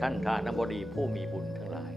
ท่านทานบดีผู้มีบุญทั้งหลาย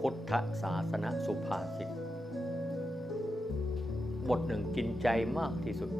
พุทธศาสนสุภาษิตบทหนึ่งกินใจมากที่สุด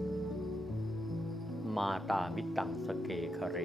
มาตามิตังสเกคเร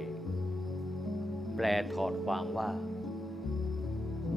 แปลถอดความว่า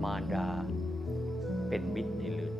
มารดาเป็นมิตรในเรือน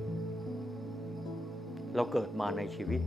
เราเกิดมาในชีวิต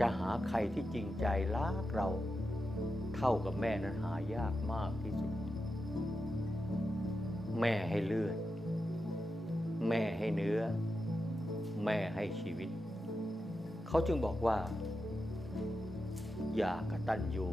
จะหาใครที่จริงใจรักเรา เท่ากับแม่นั้นหายากมากที่สุด แม่ให้เลือด แม่ให้เนื้อ แม่ให้ชีวิต เขาจึงบอกว่า อย่ากระตันอยู่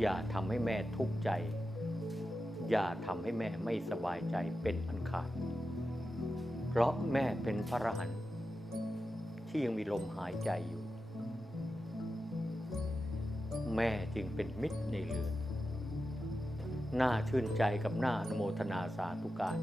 อย่าทำให้แม่ทุกข์ใจ อย่าทำให้แม่ไม่สบายใจเป็นอันขาด เพราะแม่เป็นพระอรหันต์ที่ยังมีลมหายใจอยู่ แม่จึงเป็นมิตรในเรือนน่าชื่นใจกับหน้าอนโมทนาสาธุการ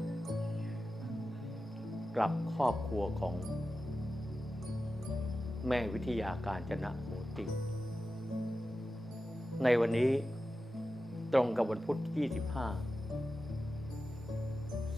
กลับครอบครัวของ แม่วิทยาการจนะโหติ ในวันนี้ตรงกับวันพุธ25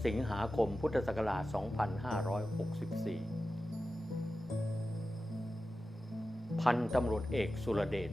สิงหาคมพุทธศักราช 2564 พันตำรวจเอกสุรเดช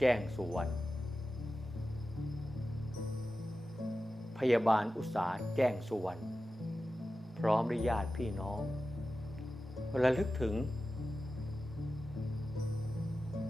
แจ้งสุวรรณพยาบาลอุตสาหแจ้งสุวรรณพร้อมด้วยญาติพี่น้องระลึกถึง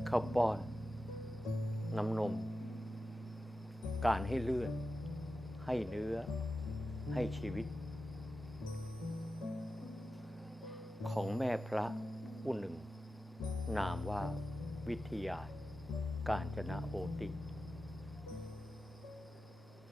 ข้าวป้อน น้ำนม การให้เลือด ให้เนื้อ ให้ชีวิต ของแม่พระผู้หนึ่ง นามว่าวิทยา การจนะโอติ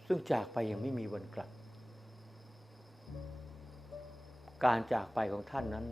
ซึ่งจากไปยังไม่มีวันกลับ การจากไปของท่านนั้น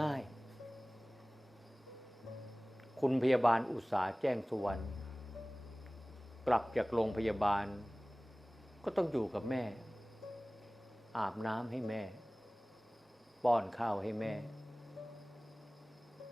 ง่าย ๆ คุณพยาบาลอุตสาแจ้งสุวรรณกลับจากโรงพยาบาล ก็ต้องอยู่กับแม่ อาบน้ำให้แม่ ป้อนข้าวให้แม่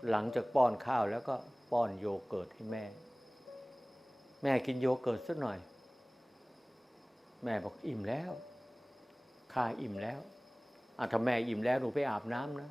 หลังจากป้อนข้าวแล้วก็ป้อนโยเกิร์ตให้แม่ แม่กินโยเกิร์ตสักหน่อย แม่บอกอิ่มแล้วข้าอิ่มแล้วอะถ้าแม่อิ่มแล้วหนูไปอาบน้ำนะ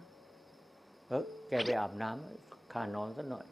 เออแกไปอาบน้ำข้านอนสักหน่อย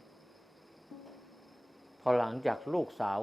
พอหลังจากลูกสาว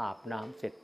อาบน้ำเสร็จ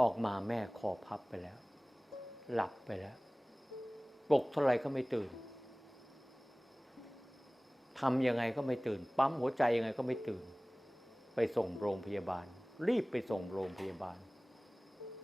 ออกมาแม่คอพับไปแล้ว หลับไปแล้วปลุกเท่าไรก็ไม่ตื่น ทำยังไงก็ไม่ตื่น ปั๊มหัวใจยังไงก็ไม่ตื่น ไปส่งโรงพยาบาล รีบไปส่งโรงพยาบาล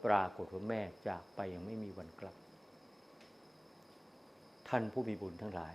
ปรากฏว่าแม่จากไปยังไม่มีวันกลับ ท่านผู้มีบุญทั้งหลาย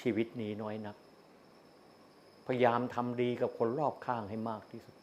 ชีวิตนี้น้อยนัก พยายามทำดีกับคนรอบข้างให้มากที่สุด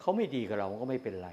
เขาไม่ดีกับเราก็ไม่เป็นไร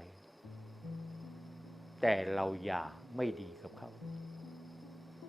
แต่เราอย่าไม่ดีกับเขา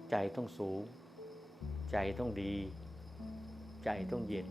ใจต้องสูง ใจต้องดี ใจต้องเย็น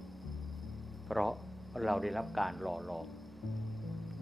เพราะเราได้รับการหล่อหลอม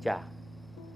จาก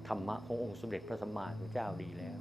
ธรรมะขององค์สมเด็จพระสัมมาสัมพุทธเจ้าดีแล้ว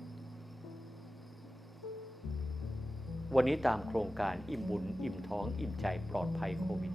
วันนี้ตามโครงการอิ่มบุญ อิ่มท้อง อิ่มใจปลอดภัยโควิด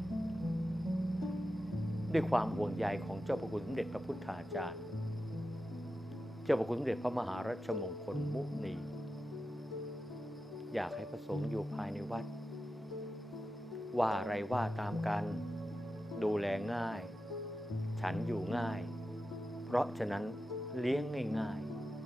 ด้วยความห่วงใยของเจ้าพระคุณสมเด็จพระพุทธาจารย์ เจ้าพระคุณสมเด็จพระมหารัชมงคลมุนี อยากให้พระสงฆ์อยู่ภายในวัด ว่าอะไรว่าตามกัน ดูแลง่าย ฉันอยู่ง่าย เพราะฉะนั้นเลี้ยงง่าย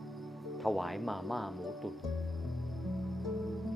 ๆ ถวายมาม่าหมูตุด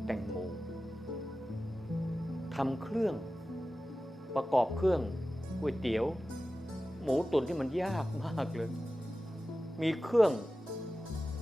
แตงโมทำเครื่อง ประกอบเครื่องก๋วยเตี๋ยว หมูตุ๋นที่มันยากมากเลย มีเครื่อง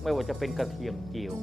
ไม่ว่าจะเป็นกระเทียมเจียว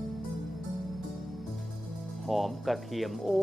หอมกระเทียมโอ้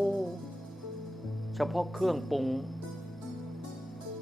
เฉพาะเครื่องปรุง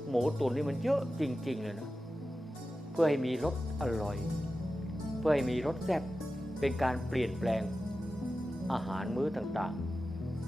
หมูตุ๋นนี่มันเยอะจริง ๆ เลยนะ เพื่อให้มีรสอร่อย เพื่อให้มีรสแซ่บเป็นการเปลี่ยนแปลงอาหารมื้อต่าง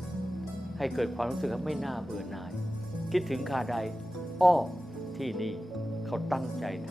ๆ ให้เกิดความรู้สึกว่าไม่น่าเบื่อหน่าย คิดถึงคาใด อ้อที่นี่เขาตั้งใจท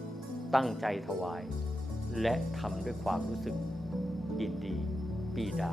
ำตั้งใจถวาย และทำด้วยความรู้สึกยินดี ปีดา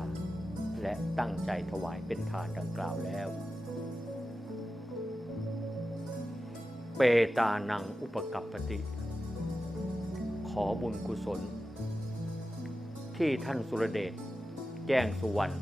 และตั้งใจถวายเป็นทานดังกล่าวแล้ว เปตานังอุปกัปปติ ขอบุญกุศล ที่ท่านสุรเดชแจ้งสุวรรณ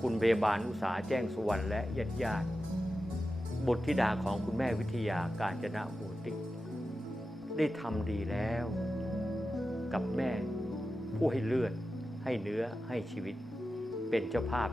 คุณพยาบาลอุสาแจ้งสุวรรณและญาติญาติบุตรธิดาของคุณแม่วิทยาการจนะโหติ ได้ทำดีแล้ว กับแม่ผู้ให้เลือด ให้เนื้อให้ชีวิต เป็นเจ้าภาพ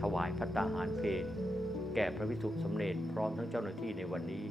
ถวายพระตาหารเพลแก่พระวิสุทธิสำเร็จพร้อมทั้งเจ้าหน้าที่ในวันนี้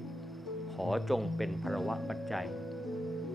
ขอจงเป็นพลวะปัจจัย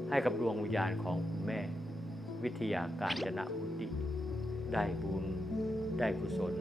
ให้กับดวงวิญญาณของคุณแม่ วิทยาการจนะอุติได้บุญ ได้กุศล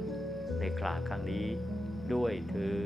ในคราครั้งนี้ด้วยเธอ